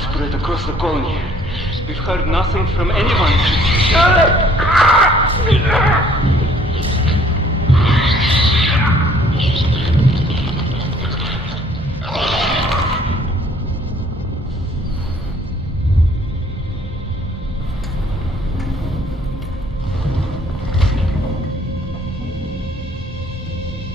widespread across the colony. We've heard nothing from anyone.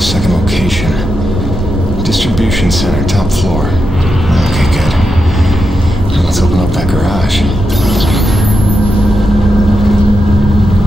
A second location. Distribution center, top floor. Okay, good. Let's open up that garage.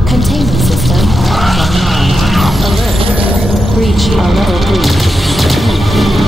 Containment system online. Alert. Breach on level 3.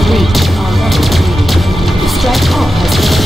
Breach on level 3. Strike off has been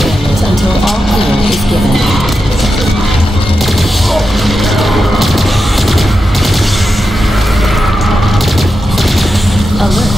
areas until all clear is given. Alert.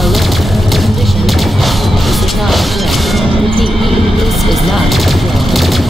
Alert. Condition. This is not a threat. Repeat. This is not a threat.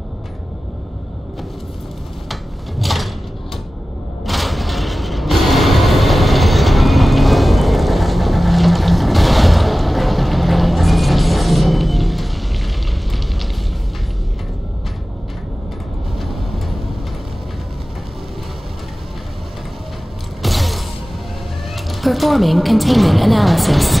Performing containment analysis.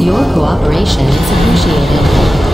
Your cooperation is appreciated.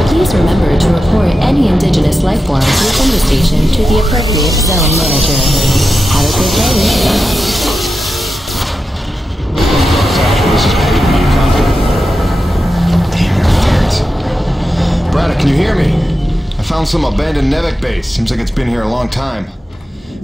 Please remember to report any indigenous life forms within the station to the appropriate zone manager. Have a good day. Braddock, can you hear me? I found some abandoned NEVEC base. Seems like it's been here a long time.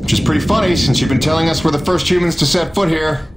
Which is pretty funny since you've been telling us we're the first humans to set foot here.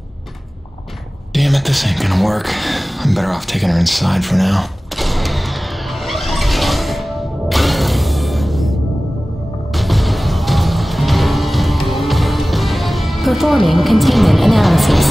This ain't gonna work. I'm better off taking her inside for now. Performing containment analysis.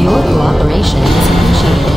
Your cooperation is appreciated.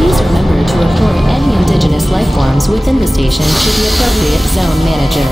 Please remember to report any indigenous life forms within the station to the appropriate zone manager.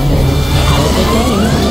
Have a good day.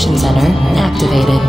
To center activated.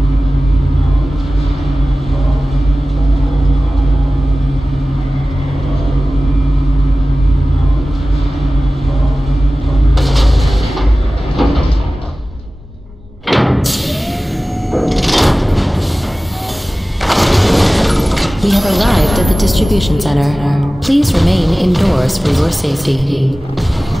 Indoors for your safety.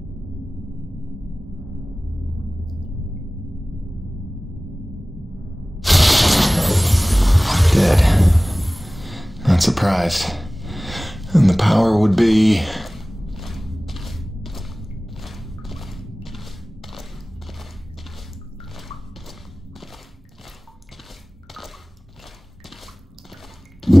Just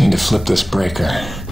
need to flip this breaker.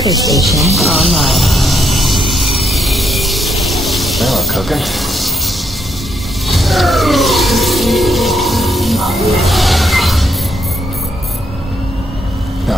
Weather station online. Now we're cooking.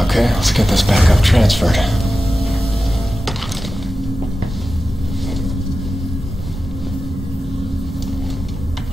Okay, let's get this back up transferred.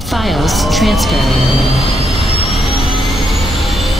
Files transferring.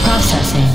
Processing.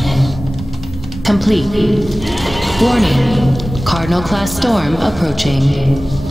Complete. Warning. Cardinal class storm approaching.